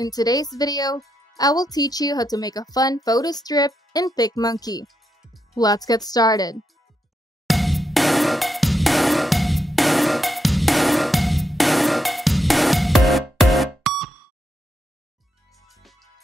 In today's video, I will teach you how to make a fun photo strip in PicMonkey. Let's get started.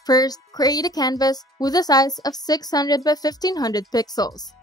First, create a canvas with a size of 600 by 1500 pixels.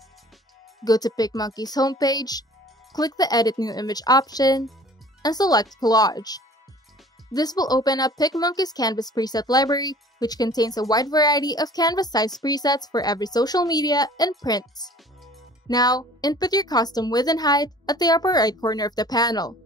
Go to PicMonkey's homepage, click the Edit New Image option, and select Collage. This will open up PicMonkey's Canvas preset library, which contains a wide variety of canvas size presets for every social media and prints. Now, input your custom width and height at the upper right corner of the panel.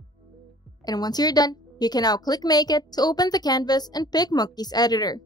And once you're done, you can now click Make It to open the canvas in PicMonkey's editor.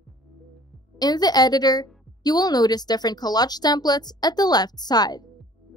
In the editor, you will notice different collage templates at the left side.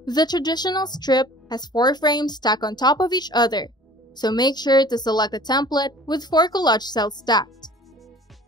The traditional strip has four frames stacked on top of each other, so make sure to select a template with 4 collage cells stacked.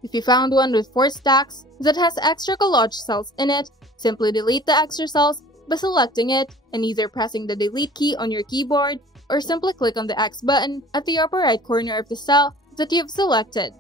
If you found one with 4 stacks that has extra collage cells in it, simply delete the extra cells by selecting it and either pressing the delete key on your keyboard or simply click on the X button at the upper right corner of the cell that you've selected.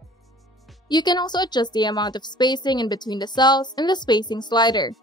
You can also adjust the amount of spacing in between the cells in the spacing slider.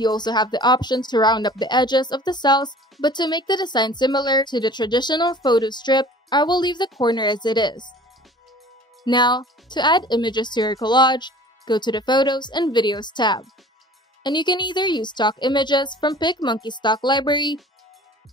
You also have the option to round up the edges of the cells, but to make the design similar to the traditional photo strip, I will leave the corner as it is. Now, to add images to your collage, go to the Photos and Videos tab. And you can either use stock images from PicMonkey stock library,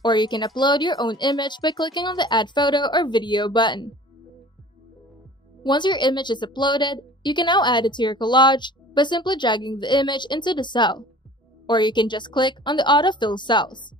or you can upload your own image by clicking on the Add Photo or Video button. Once your image is uploaded, you can now add it to your collage by simply dragging the image into the cell or you can just click on the autofill cells.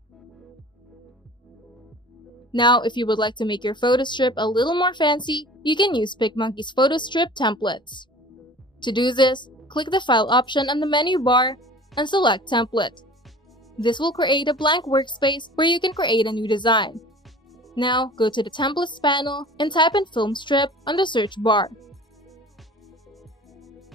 Now, if you would like to make your photo strip a little more fancy, you can use PicMonkey's photo strip templates. To do this, click the File option on the menu bar and select Template. This will create a blank workspace where you can create a new design. Now, go to the Templates panel and type in Film Strip on the search bar.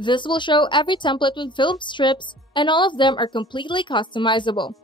This will show every template with film strips and all of them are completely customizable.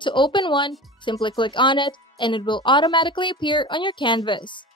To open one, simply click on it and it will automatically appear on your canvas.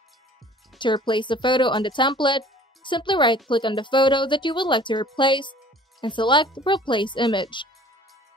To replace the photo on the template, simply right-click on the photo that you would like to replace and select Replace Image.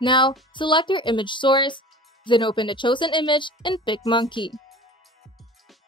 Now, select your image source, then open the chosen image in PicMonkey.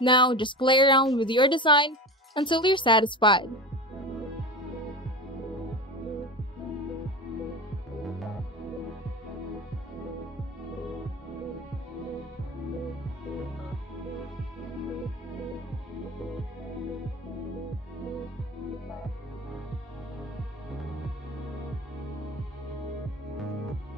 Now, just play around with your design until you're satisfied.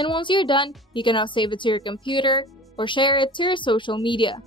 And once you're done, you can now save it to your computer or share it to your social media.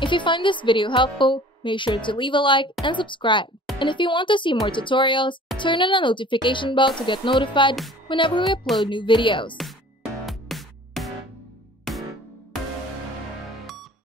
If you find this video helpful, make sure to leave a like and subscribe. And if you want to see more tutorials, turn on the notification bell to get notified whenever we upload new videos.